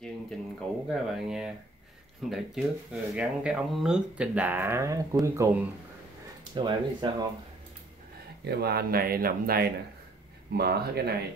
chương trình cũ các bạn nha. Đợt trước ờ, gắn cái ống nước cho đã cuối cùng. Các bạn biết sao không? Cái van này nằm đây nè. Mở hết cái này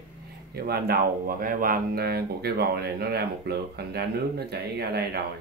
cái van đầu và cái van à, của cái vòi này nó ra một lượt thành ra nước nó chảy ra đây rồi.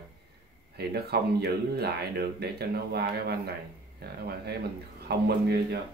Thì nó không giữ lại được để cho nó qua cái van này. Đó, các bạn thấy mình thông minh ghê chưa?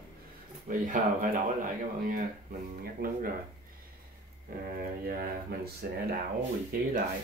Bây giờ phải đổi lại các bạn nha. Mình ngắt nước rồi à, sẽ đảo vị trí lại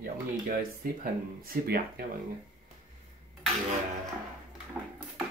giống như chơi xếp hình xếp gạch các bạn nha. Và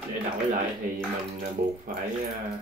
để đổi lại thì mình à, buộc phải uh,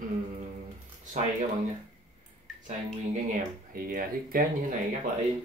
um, xoay các bạn nha. Xoay nguyên cái ngàm. Thì uh, thiết kế như thế này rất là im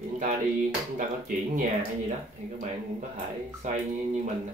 chúng ta đi chúng ta có chuyển nhà hay gì đó thì các bạn cũng có thể xoay như, như mình nè.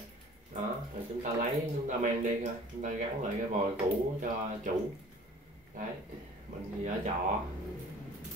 Đó rồi chúng ta lấy chúng ta mang đi thôi. Chúng ta gắn lại cái vòi cũ cho chủ. Đấy mình thì ở trọ.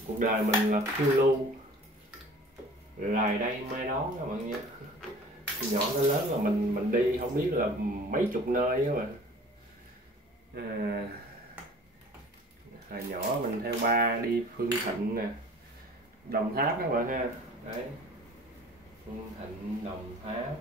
Cuộc đời mình là phiêu lưu. Rài đây mai đó các bạn nha nhỏ tới lớn là mình mình đi không biết là mấy chục nơi á mà. À, hồi nhỏ mình theo ba đi phương thịnh nè. Đồng tháp các bạn ha. Đấy. Phương thịnh đồng tháp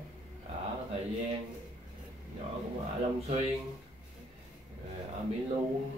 ở thời gian nhỏ cũng ở long xuyên. Ở mỹ luông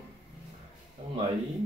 ở mỹ.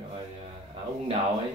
Rồi ở quân đội.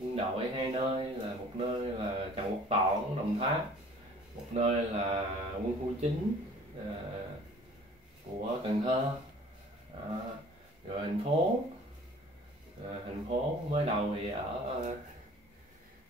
Quân đội hai nơi là một nơi là trần quốc toản đồng tháp một nơi là quân khu chính à, của cần thơ. À, rồi thành phố. À, thành phố mới đầu thì ở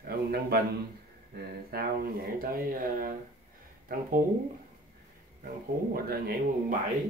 ở quận Tân Bình à, sau nhảy tới à, Tân Phú. Tân Phú rồi ra nhảy quận 7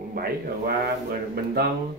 quận 7 rồi qua Bình Tân.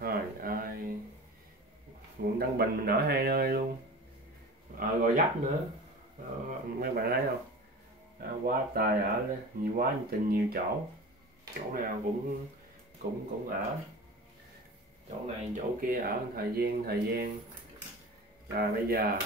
Rồi ơi. Quận Tân Bình mình ở hai nơi luôn. Ở Gò Vấp nữa. Ờ, mấy bạn thấy không? À, quá tài ở nhiều quá tình nhiều chỗ. Chỗ nào cũng cũng cũng ở. Chỗ này chỗ kia ở thời gian thời gian. Rồi bây giờ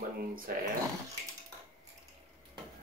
mình sẽ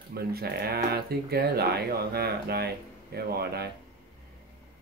mình sẽ thiết kế lại rồi ha. Đây cái vòi đây.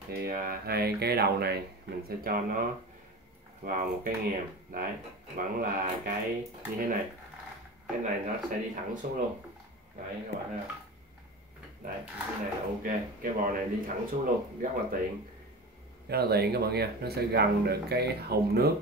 Thì à, hai cái đầu này mình sẽ cho nó vào một cái ngàm đấy vẫn là cái như thế này. Cái này nó sẽ đi thẳng xuống luôn. Đấy các bạn thấy không? Đấy cái này là ok. Cái vòi này đi thẳng xuống luôn rất là tiện. Rất là tiện các bạn nha. Nó sẽ gần được cái thùng nước.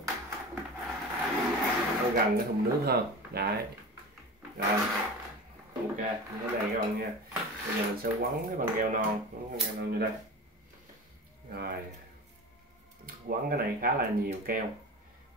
Nó gần cái thùng nước hơn. Đấy. Rồi ok. Như thế này các bạn nha bây giờ mình sẽ quấn cái băng keo non quấn băng keo non như đây. Rồi quấn cái này khá là nhiều keo.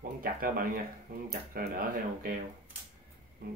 Quấn chặt các bạn nha quấn chặt rồi đỡ theo keo.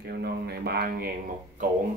Keo non này ba ngàn một cuộn.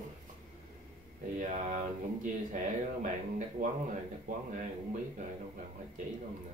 Thì à, cũng chia sẻ với các bạn cách quấn rồi cách quấn ai cũng biết rồi không cần phải chỉ luôn nè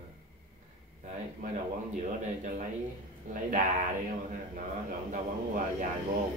đấy mới đầu quấn giữa đây cho lấy lấy đà đi các bạn ha. Đó rồi chúng ta quấn qua dài vô.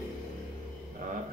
Đó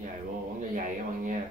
dài vô quấn cho dày các bạn nha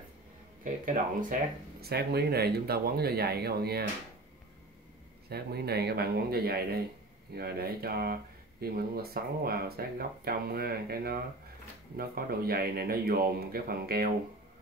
cái cái đoạn sát. Sát mí này chúng ta quấn cho dày các bạn nha. Sát miếng này các bạn quấn cho dày đi. Rồi để cho khi mà chúng ta xoắn vào sát góc trong ha, cái nó nó có độ dày này nó dồn cái phần keo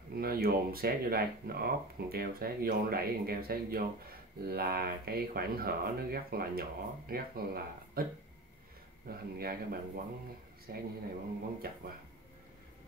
nó dồn sát vô đây nó óp phần keo sát vô nó đẩy phần keo sát vô là cái khoảng hở nó rất là nhỏ rất là ít. Nó thành ra các bạn quấn sát như thế này quấn, quấn chặt vào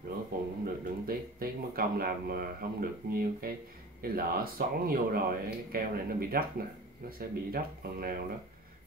nửa phần cũng được, đừng tiếc tiếc mất công làm mà không được nhiêu cái cái lỡ xoắn vô rồi, cái keo này nó bị rách nè, nó sẽ bị rách phần nào đó.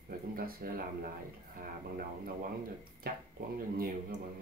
Rồi chúng ta sẽ làm lại à ban đầu chúng ta quấn cho chắc, quấn cho nhiều các bạn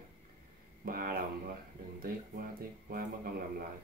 ba đồng thôi, đừng tiếc quá tiếc quá, mất công làm lại.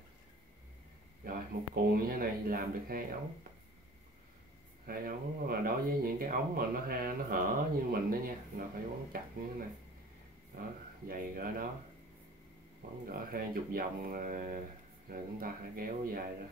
Rồi, một cuộn như thế này làm được hai ống. Hai ống mà đối với những cái ống mà nó ha, nó hở như mình đó nha, là phải quấn chặt như thế này. Đó, dày cỡ đó quấn cỡ hai chục vòng à, rồi chúng ta hãy kéo dài ra.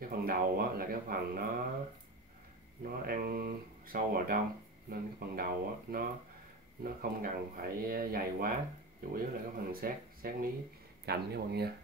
Cái phần đầu á là cái phần nó nó ăn sâu vào trong nên cái phần đầu á, nó nó không cần phải dày quá. Chủ yếu là cái phần sát sát mí cạnh các bạn nha.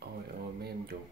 Ôi ôi mấy em chuột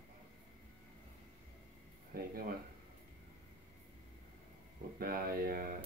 thì các bạn. Cuộc đời à,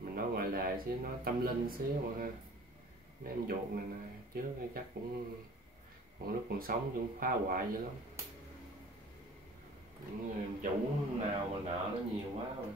mình nói ngoài lề xíu nó tâm linh xíu mà ha mấy em ruột này nè trước chắc cũng còn lúc còn sống cũng phá hoại dữ lắm. Những người chủ nào mà nợ nó nhiều quá rồi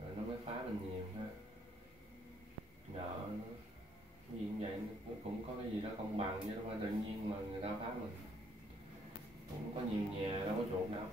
rồi nó mới phá mình nhiều ha. Nợ cái gì cũng vậy, nó cũng có cái gì đó công bằng chứ đâu phải tự nhiên mà người ta phá mình. Cũng có nhiều nhà đâu có chuột đâu.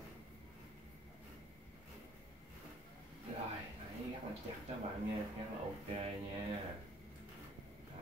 Rồi hãy rất là chặt các bạn nha rất là ok nha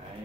đấy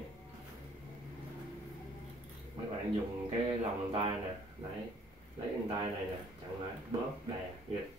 mấy bạn dùng cái lòng tay nè đấy lấy cái tay này nè chặn lại bóp đè dịch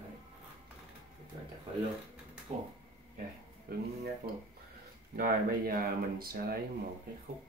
đấy. Rồi chặt lại luôn. Ồ, ok cứng nhắc luôn rồi bây giờ mình sẽ lấy một cái khúc.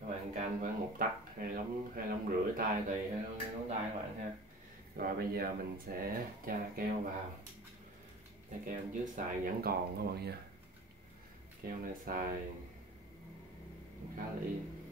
Các bạn canh khoảng một tấc hay lóng hay lóng rưỡi tay tùy hay ngón tay các bạn ha. Rồi bây giờ mình sẽ tra keo vào. Cha keo trước xài vẫn còn các bạn nha. Keo này xài khá là yên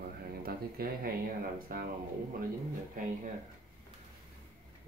mà hàng người ta thiết kế hay ha, làm sao mà mũ mà nó dính được hay ha.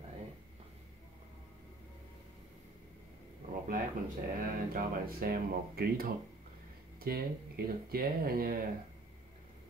Đấy. Một lát mình sẽ cho bạn xem một kỹ thuật chế kỹ thuật chế thôi nha.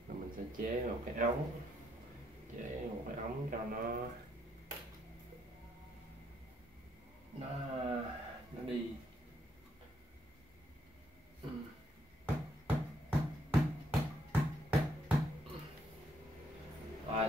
Mình sẽ chế một cái ống chế một cái ống cho nó nó nó đi. Ừ. thôi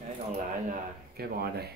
cái còn lại là cái bò này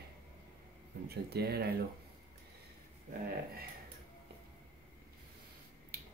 mình sẽ chế ở đây luôn đây.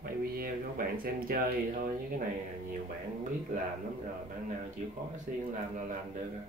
quay video cho các bạn xem chơi thì thôi chứ cái này nhiều bạn biết làm lắm rồi bạn nào chịu khó xuyên làm là làm được à.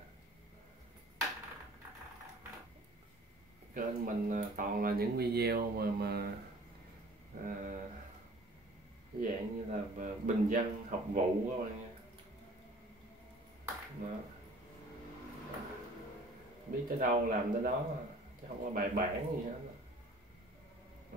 kênh mình à, toàn là những video mà mà à, dạng như là à, bình dân học vụ các bạn nha đó. biết tới đâu làm tới đó chứ không có bài bản gì hết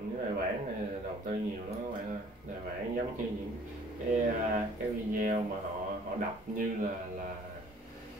những bài bản này đầu tư nhiều lắm các bạn ơi. Bài bản giống như những cái à, cái video mà họ họ đọc như là là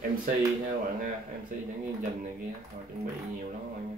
MC ha các bạn ha. MC những chương trình này kia, họ chuẩn bị nhiều lắm các bạn nha.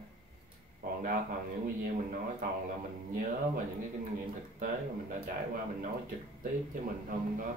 Còn đa phần những video mình nói toàn là mình nhớ và những cái kinh nghiệm thực tế mà mình đã trải qua, mình nói trực tiếp chứ mình không có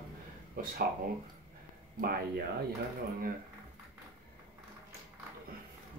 có soạn bài dở gì hết các bạn nha.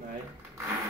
Đấy,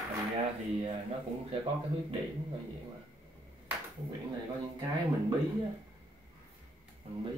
thành ra thì à, nó cũng sẽ có cái khuyết điểm như vậy mà. Khuyết quyển này có những cái mình bí á. Mình bí.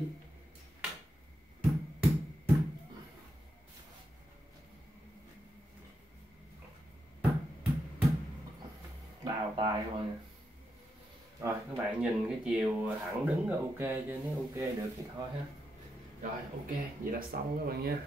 Đào tay rồi à. rồi, các bạn nhìn cái chiều thẳng đứng là ok chứ nếu ok được thì thôi ha rồi, ok, vậy là xong các bạn nha.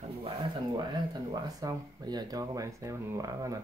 Thành quả thành quả thành quả xong. Bây giờ cho các bạn xem thành quả coi nè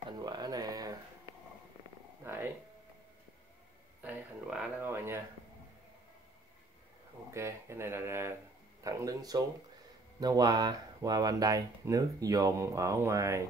thành quả nè. Đấy. Đây, thành quả đó các bạn nha. Ok, cái này là thẳng đứng xuống. Nó qua qua bên đây. Nước dồn ở ngoài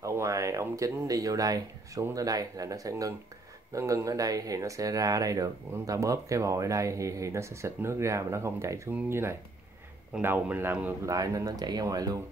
ở ngoài ống chính đi vô đây, xuống tới đây là nó sẽ ngưng nó ngưng ở đây thì nó sẽ ra ở đây được. Chúng ta bóp cái vòi ở đây thì thì nó sẽ xịt nước ra mà nó không chảy xuống dưới này. Ban đầu mình làm ngược lại nên nó chảy ra ngoài luôn.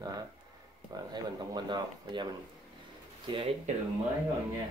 Đó. Bạn thấy mình thông minh không? Bây giờ mình chế cái đường mới các bạn nha.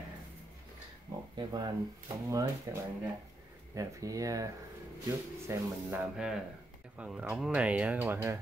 Một cái van ống mới các bạn ra. Ra phía à, trước xem mình làm ha. Cái phần ống này á, các bạn ha.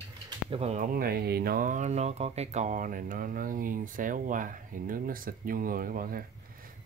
Cái phần ống này thì nó nó có cái co này, nó nó nghiêng xéo qua thì nước nó xịt vô người các bạn ha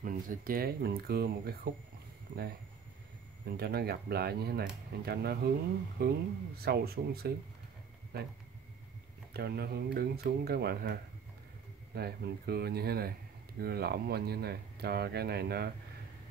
mình sẽ chế, mình cưa một cái khúc. Đây. Mình cho nó gặp lại như thế này. Mình cho nó hướng hướng sâu xuống xíu. Đây. Cho nó hướng đứng xuống các bạn ha. Đây, mình cưa như thế này. Cưa lõm qua như thế này. Cho cái này nó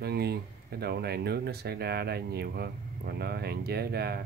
nó nghiêng. Cái độ này nước nó sẽ ra đây nhiều hơn. Và nó hạn chế ra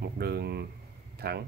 một đường thẳng.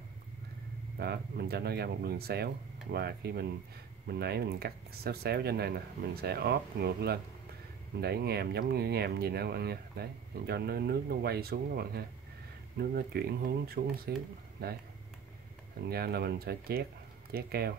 Đó, mình cho nó ra một đường xéo. Và khi mình mình nãy mình cắt xéo xéo trên này nè mình sẽ óp ngược lên. Mình đẩy ngàm giống như ngàm gì nè các bạn nha. Đấy mình cho nó nước nó quay xuống các bạn ha. Nước nó chuyển hướng xuống xíu. Đấy thành ra là mình sẽ chét chét keo.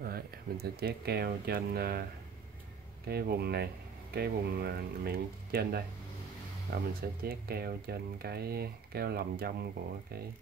Đấy, mình sẽ chét keo trên à, cái vùng này cái vùng à, miệng trên đây. Và mình sẽ chét keo trên cái keo lồng trong của cái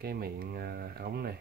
cái miệng à, ống này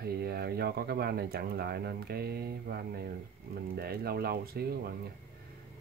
thì à, do có cái van này chặn lại nên cái van này mình để lâu lâu xíu các bạn nha.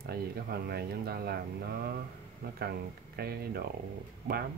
Tại vì cái phần này chúng ta làm nó nó cần cái độ bám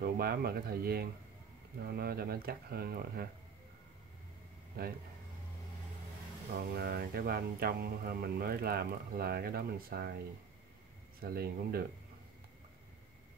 độ bám và cái thời gian. Nó nó cho nó chắc hơn các bạn ha. Đấy. Còn à, cái van trong mình mới làm là cái đó mình xài xài liền cũng được.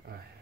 À.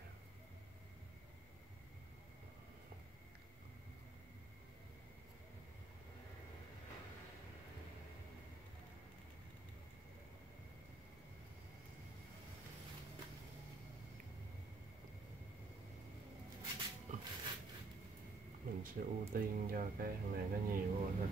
mình sẽ ưu tiên cho cái thằng này nó nhiều hơn ha.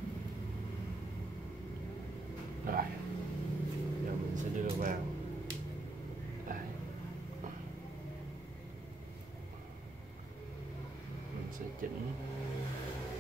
Rồi, giờ mình sẽ đưa vào. Đây. Mình sẽ chỉnh.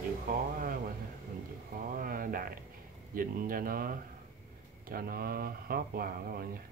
Chịu khó mà ha. mình chịu khó đại dịnh cho nó cho nó hóp vào các bạn nha.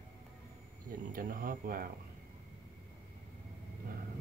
Dịnh cho nó hóp vào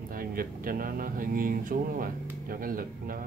chúng ta gịch cho nó nó hơi nghiêng xuống các bạn cho cái lực nó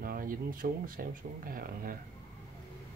nó dính xuống xéo xuống các bạn ha.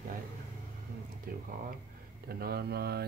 Đấy. Ừ, chịu khó. Cho nó nó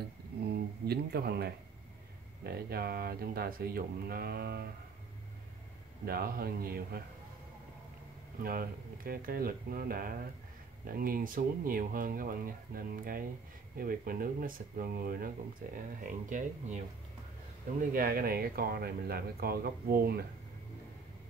dính cái phần này. Để cho chúng ta sử dụng nó đỡ hơn nhiều ha. Rồi, cái cái lực nó đã đã nghiêng xuống nhiều hơn các bạn nha. Nên cái cái việc mà nước nó xịt vào người nó cũng sẽ hạn chế nhiều đúng lấy ra cái này cái co này mình làm cái co góc vuông nè.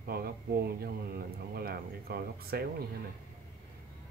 Co góc vuông chứ mình, không có làm cái co góc xéo như thế này.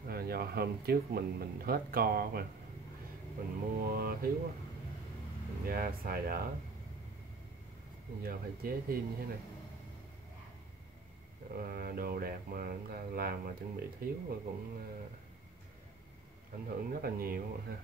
À, do hôm trước mình mình hết co mà. Mình mua thiếu mình ra xài đỡ. Bây giờ phải chế thêm như thế này. À, đồ đạc mà chúng ta làm mà chuẩn bị thiếu mà cũng à, ảnh hưởng rất là nhiều ha.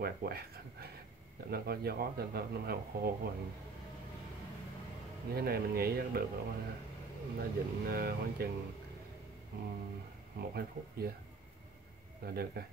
Quạt quạt nó có gió cho nó nó hao khô các bạn như thế này mình nghĩ rất được rồi ha nó dịnh ờ, khoảng chừng một hai phút vậy là được rồi.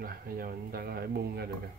Rồi bây giờ chúng ta có thể buông ra được rồi.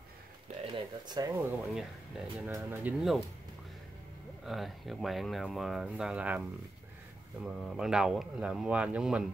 Để này nó sáng luôn các bạn nha. Để cho nó, nó dính luôn. À, các bạn nào mà chúng ta làm mà ban đầu á, làm van giống mình.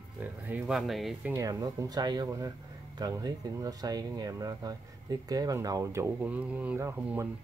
Thì van này cái ngàm nó cũng xây đó bạn ha. Cần thiết thì chúng ta xây cái ngàm ra thôi. Thiết kế ban đầu chủ cũng rất thông minh.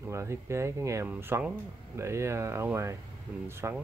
Là thiết kế cái ngàm xoắn để à, ở ngoài. Mình xoắn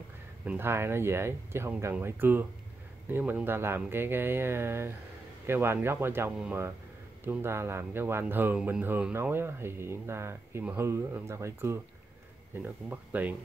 mình thay nó dễ chứ không cần phải cưa. Nếu mà chúng ta làm cái cái à, cái van góc ở trong mà chúng ta làm cái van thường bình thường nói á, thì chúng ta khi mà hư á, chúng ta phải cưa. Thì nó cũng bất tiện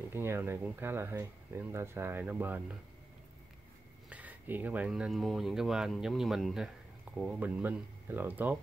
những cái ngào này cũng khá là hay, để chúng ta xài nó bền thì các bạn nên mua những cái van giống như mình ha, của Bình Minh, cái loại tốt.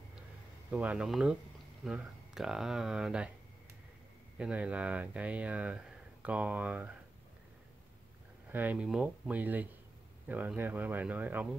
Cái van nóng nước, nó cỡ à, đây. Cái này là cái à, co 21 mm các bạn nghe các bạn nói ống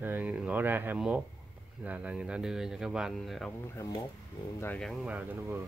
à, ngõ ra 21 là là người ta đưa cho cái van ống 21 chúng ta gắn vào cho nó vừa.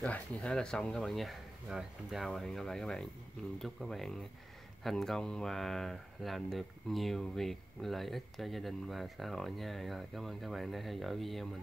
Rồi, như thế là xong các bạn nha rồi, xin chào và hẹn gặp lại các bạn. Ừ, chúc các bạn thành công và làm được nhiều việc, lợi ích cho gia đình và xã hội nha. Rồi, cảm ơn các bạn đã theo dõi video mình.